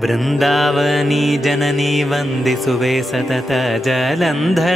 ಬೃಂದಾವನಿ ಜನನಿ ವಂದಿಸುವೆ ಸತತ ಜಲಂಧರನಾರಾಣಿ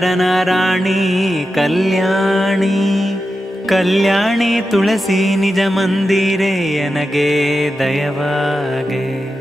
ಕಲ್ಯಾಣಿ. ಕಲ್ಯಾಣಿ ತುಳಸಿ ನಿಜ ಮಂದಿರೆ ಎನಗೆ ದಯವಾಗೆ.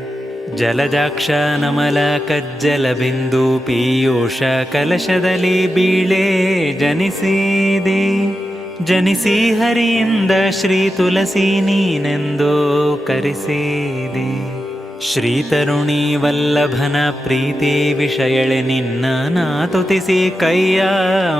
ಜಲಜಾಕ್ಷ ನಮಲ ಕಜ್ಜಲ ಬಿಂದು ಪೀಯೂಷ ಕಲಶದಲ್ಲಿ ಬೀಳೆ ಜನಿಸಿದೆ. ಜನಿಸಿ ಹರಿಯಿಂದ ಶ್ರೀ ತುಳಸಿ ನೀನೆಂದು ಕರೆಸಿದೆ. ಶ್ರೀ ತರುಣಿ ವಲ್ಲಭನ ಪ್ರೀತಿ ವಿಷಯಳೆ ನಿನ್ನ ನಾ ತುತಿಸಿ ಕೈಯ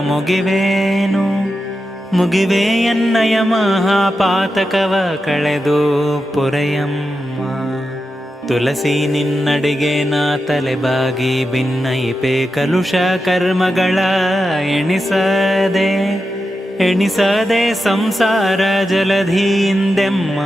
ಮುಗಿವೇನು. ಮುಗಿವೆ ಎನ್ನಯ ಮಹಾಪಾತಕವ ಕಳೆದು ಪುರಯಮ್ಮ. ತುಳಸಿ ನಿನ್ನಡಿಗೆ ನಾ ತಲೆ ಬಾಗಿ ಭಿನ್ನೈಪೆ ಕಲುಷ ಕರ್ಮಗಳ ಎಣಿಸದೆ ಎಣಿಸದೆ ಸಂಸಾರ ಜಲಧಿಯಿಂದೆಮ್ಮ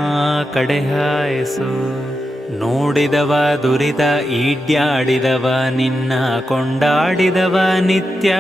ಕಡೆ ಹಾಯಿಸು. ನೋಡಿದವ ದುರಿತ, ಈಡ್ಯಾಡಿದವ, ನಿನ್ನ ಕೊಂಡಾಡಿದವ ನಿತ್ಯ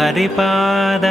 ಹರಿಪಾದ.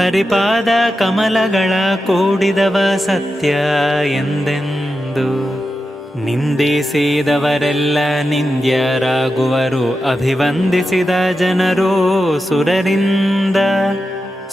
ಹರಿಪಾದ ಕಮಲಗಳ ಕೂಡಿದವ ಸತ್ಯ ಎಂದೆಂದು. ನಿಂದಿಸಿದವರೆಲ್ಲ ನಿಂದ್ಯರಾಗುವರು, ಅಭಿವಂದಿಸಿದ ಜನರು ಸುರರಿಂದ.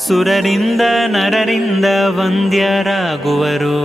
ಸುರರಿಂದ, ನರರಿಂದ ವಂದ್ಯರಾಗುವರು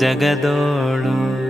ಜಗದೋಳು.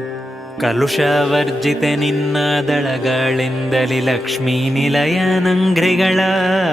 ಕಲುಷವರ್ಜಿತೆ ನಿನ್ನ ದಳಗಳಿಂದಲಿ ಲಕ್ಷ್ಮೀ ನಿಲಯನಂಗ್ರಿಗಳ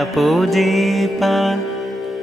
ಪೂಜಿಪ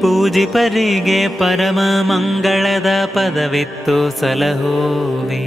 ಪೂಜಿಪರಿಗೆ ಪರಮ ಮಂಗಳದ ಪದವಿತ್ತು ಸಲಹೋವಿ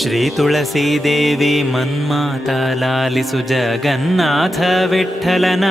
ಶ್ರೀ ತುಳಸಿ ದೇವಿ ಮನ್ಮಾತ ಲಾಲಿಸು ಜಗನ್ನಾಥ ವಿಠಲನ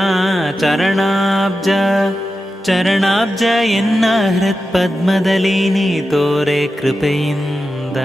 ಚರಣಾಬ್ಜ. ಚರಣಾಬ್ಜ ಎನ್ನ ಹೃತ್ಪದ್ಮದಲ್ಲಿ ನೀ ತೋರೆ ಕೃಪೆಯಿಂದ.